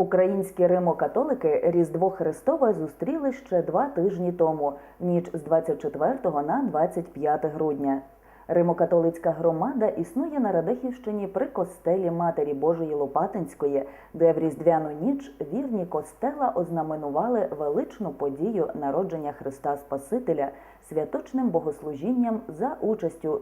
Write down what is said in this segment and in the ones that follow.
Українські римокатолики Різдво Христове зустріли ще два тижні тому, ніч з 24 на 25 грудня. Римокатолицька громада існує на Радехівщині при костелі Матері Божої Лопатинської, де в різдвяну ніч вірні костела ознаменували величну подію народження Христа Спасителя святочним богослужінням за участю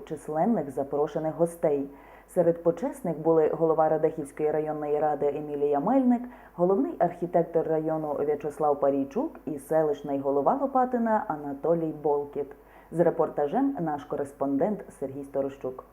численних запрошених гостей. Серед почесних були голова Радехівської районної ради Емілія Мельник, головний архітектор району В'ячеслав Парійчук і селищний голова Лопатина Анатолій Болкіт. З репортажем наш кореспондент Сергій Сторощук.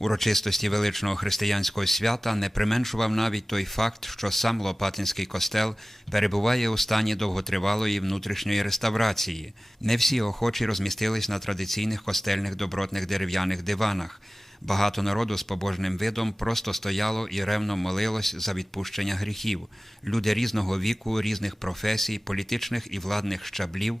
Урочистості величного християнського свята не применшував навіть той факт, що сам Лопатинський костел перебуває у стані довготривалої внутрішньої реставрації. Не всі охочі розмістились на традиційних костельних добротних дерев'яних диванах. Багато народу з побожним видом просто стояло і ревно молилось за відпущення гріхів. Люди різного віку, різних професій, політичних і владних щаблів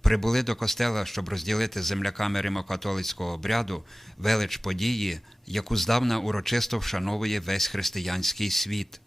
прибули до костела, щоб розділити з земляками римокатолицького обряду велич події, яку здавна урочисто вшановує весь християнський світ.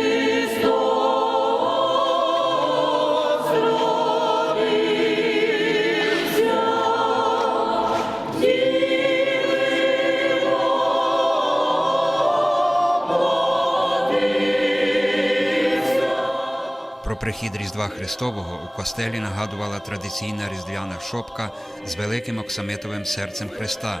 Прихід Різдва Христового у костелі нагадувала традиційна різдвяна шопка з великим оксамитовим серцем Христа.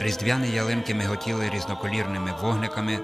Різдвяні ялинки миготіли різноколірними вогниками,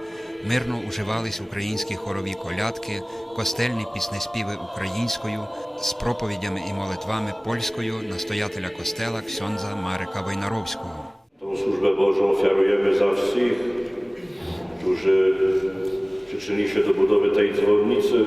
мирно уживались українські хорові колядки, костельні піснеспіви українською з проповідями і молитвами польською настоятеля костела Ксьонза Марика Войнаровського. Tą służbę Bożą ofiarujemy za wszystkich, którzy przyczynili się do budowy tej dzwonnicy,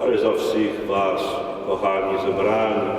ale za wszystkich Was, kochani, zebrani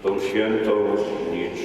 w tą świętą nicz.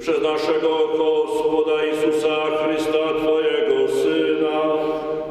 Przez naszego Gospoda Jezusa Chrysta, Twojego Syna,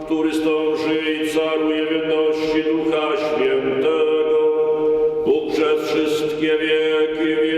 który stąży i caruje w jedności Ducha Świętego, Bóg przez wszystkie wieki wieków.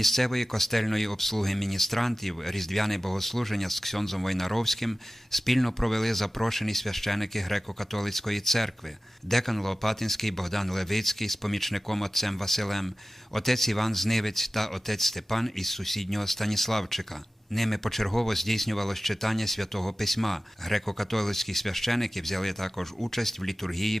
Місцевої костельної обслуги міністрантів, різдвяне богослуження з Ксьонзом Войнаровським спільно провели запрошені священики греко-католицької церкви, декан Лопатинський Богдан Левицький з помічником отцем Василем, отець Іван Знивець та отець Степан із сусіднього Станіславчика. Ними почергово здійснювалось читання святого письма. Греко-католицькі священики взяли також участь в літургії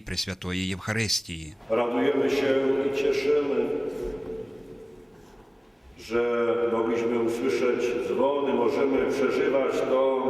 Пресвятої Євхаристії. Radujemy się i cieszymy, że mogliśmy usłyszeć dzwony, możemy przeżywać to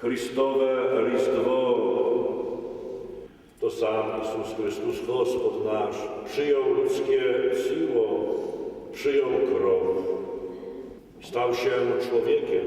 Chrystowe listwo. To sam Jezus Chrystus, Gospod nasz, przyjął ludzkie siło, przyjął krew, stał się człowiekiem.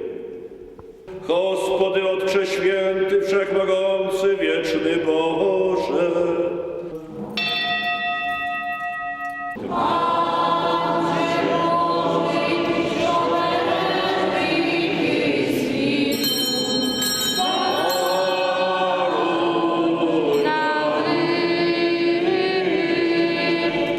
Gospody Otcze Święty, Wszechmogący, Wieczny Boże,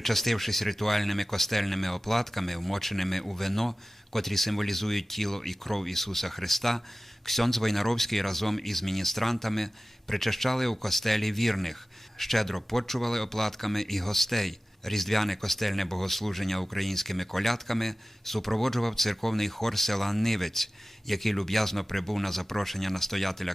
Причастившись ритуальними костельними оплатками, вмоченими у вино, котрі символізують тіло і кров Ісуса Христа, Ксьонз Войнаровський разом із міністрантами причащали у костелі вірних, щедро почували оплатками і гостей. Різдвяне костельне богослуження українськими колядками супроводжував церковний хор села Нивець, який люб'язно прибув на запрошення настоятеля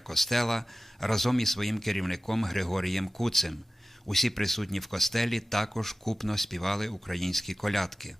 костела разом із своїм керівником Григорієм Куцем. Усі присутні в костелі також купно співали українські колядки.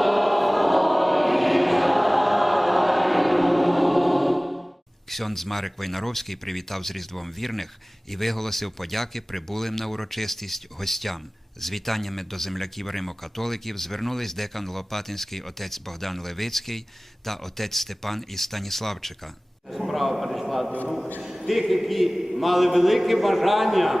Ксьондз Марик Войнаровський привітав з Різдвом вірних і виголосив подяки прибулим на урочистість гостям. З вітаннями до земляків римокатоликів звернулись декан Лопатинський отець Богдан Левицький та отець Степан із Станіславчика. Справа перейшла до рук тих, які мали велике бажання,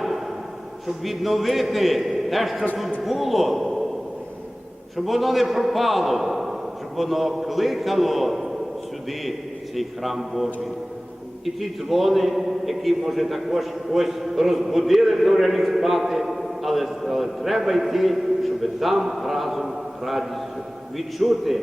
щоб відновити те, що тут було, щоб воно не пропало, щоб воно кликало сюди, в цей храм Божий. І ті дзвони, які, може, також ось розбудили, хто ліг спати, але, але треба йти, щоб там разом радістю відчути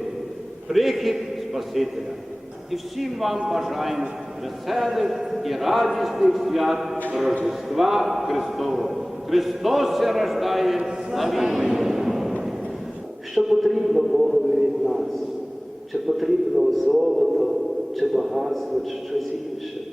прихід Спасителя. І всім вам бажаємо веселих і радісних свят Рождества Христового. Христос рождає, славімо! Що потрібно Богові від нас? Чи потрібно золото, чи багатство, чи щось інше?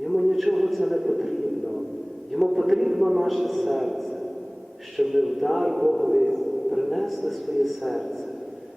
Йому нічого це не потрібно. Йому потрібно наше серце, щоб ми в дар Богові принесли своє серце,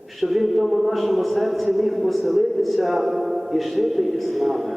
щоб Він в тому нашому серці міг поселитися і жити із нами.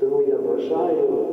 Тому я бажаю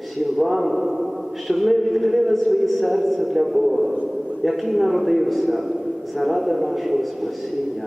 всім вам, щоб ми відкрили своє серце для Бога, який народився заради нашого спасіння.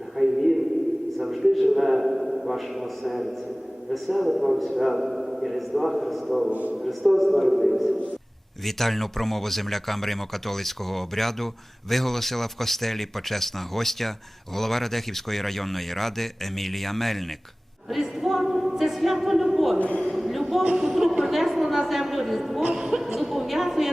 Нехай Він завжди живе в вашому серці. Веселих вам свят і Різдва Христового. Христос народився. Вітальну промову землякам римокатолицького обряду виголосила в костелі почесна гостя, голова Радехівської районної ради Емілія Мельник. Різдво це свято любові. Любов, котру принесло на землю Різдво, зобов'язує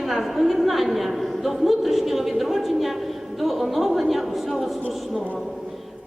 нас до єднання, до внутрішнього відродження, до оновлення усього слушного.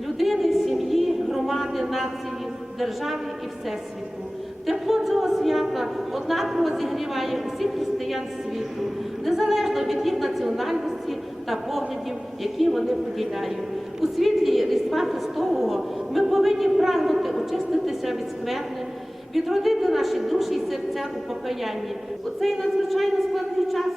Людини, сім'ї, громади, нації, держави і всесвіту. Тепло цього свята однаково зігріває усіх християн світу, незалежно від їх національності та поглядів, які вони поділяють. У світлі Різдва Христового ми повинні прагнути очиститися від скверни, відродити наші душі і серця у покаянні. У цей надзвичайно складний час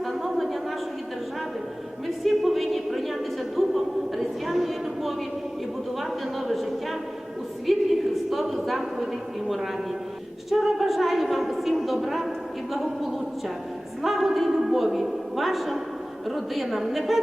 становлення нашої держави ми всі повинні прийнятися духом різдвяної любові і будувати нове життя у світлі Христових заповідей і моралі. Щиро бажаю вам усім добра і благополуччя, злагоди і любові вашим родинам. Нехай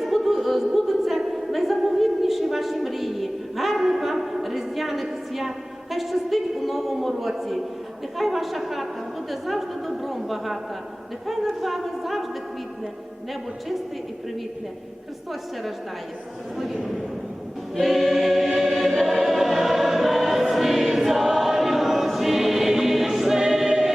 збудуться найзаповітніші ваші мрії, гарних вам різдвяних свят. Хай щастить у новому році. Нехай ваша хата буде завжди добром багата. Нехай над вами завжди квітне, небо чисте і привітне. Христос ще рождає. Славімо!